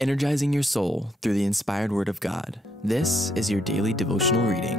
energizing your soul through the inspired Word of God. This is your daily devotional reading.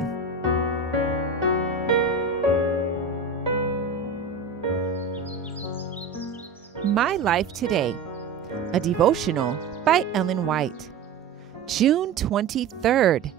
My Life Today, a devotional by Ellen White. June 23rd.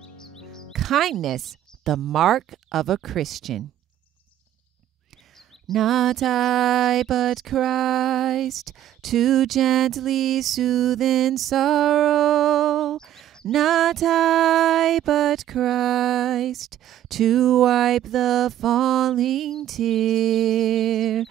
Kindness, the mark of a Christian. Not I, but Christ, to gently soothe in sorrow. Not I, but Christ, to wipe the falling tear.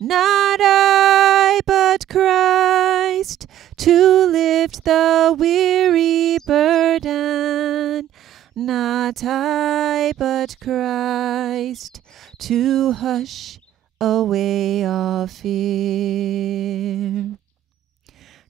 Not I, but Christ, to lift the weary burden. Not I, but Christ, to hush away all fear.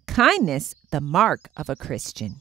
Kindness, the mark of a Christian.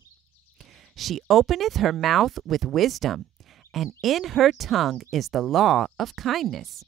She openeth her mouth with wisdom, and in her tongue is the law of kindness.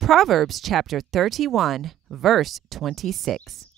Proverbs chapter 31, verse 26.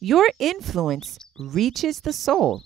Your influence reaches the soul.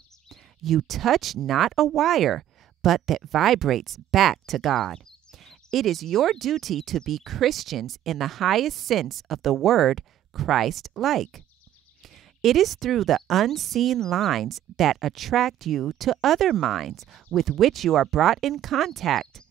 You touch not a wire, but that vibrates back to God. It is your duty to be Christians in the highest sense of the word Christ like. It is through the unseen lines that attract you to other minds with which you are brought in contact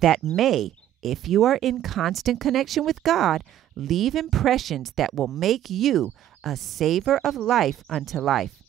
that may, if you are in constant connection with God, leave impressions that will make you a savor of life unto life.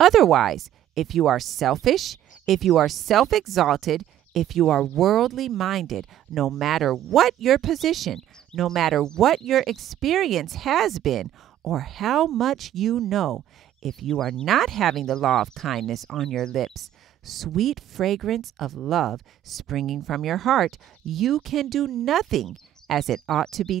Otherwise, if you are selfish, if you are self exalted, if you are worldly minded, no matter what your position, no matter what your experience has been, or how much you know, if you are not having the law of kindness on your lips, sweet fragrance of love springing from your heart, you can do nothing as it ought to be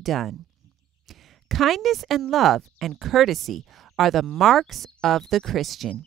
done. Kindness and love and courtesy are the marks of the Christian.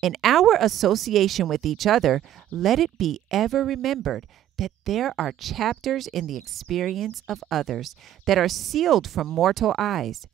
In our association with each other, let it be ever remembered that there are chapters in the experience of others that are sealed from mortal eyes.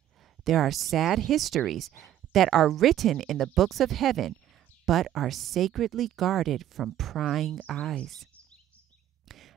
There are sad histories that are written in the books of heaven, but are sacredly guarded from prying eyes.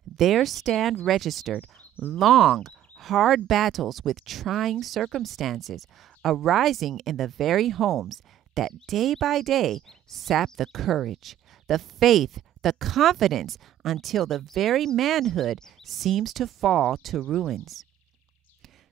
There stand registered long, hard battles with trying circumstances arising in the very homes that day by day sap the courage, the faith, the confidence until the very manhood seems to fall to ruins.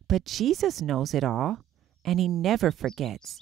But Jesus knows it all, and he never forgets.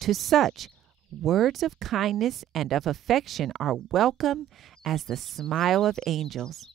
To such, words of kindness and of affection are welcome as the smile of angels.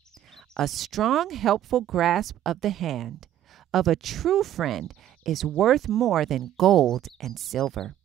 A strong, helpful grasp of the hand of a true friend is worth more than gold and silver.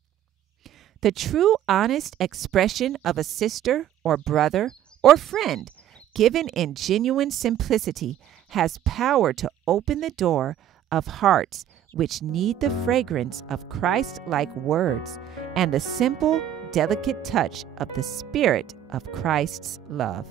The true, honest expression of a sister or brother or friend, given in genuine simplicity, has power to open the door of hearts which need the fragrance of Christ like words and the simple, delicate touch of the Spirit of Christ's love.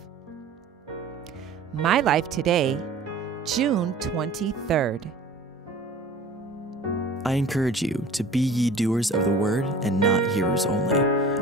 My Life Today, June 23rd. I encourage you to be ye doers of the word and not hearers only.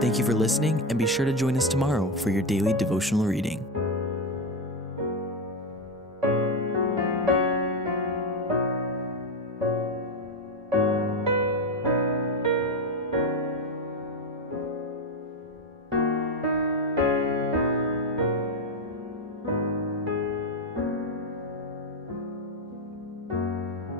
Thank you for listening, and be sure to join us tomorrow for your daily devotional reading.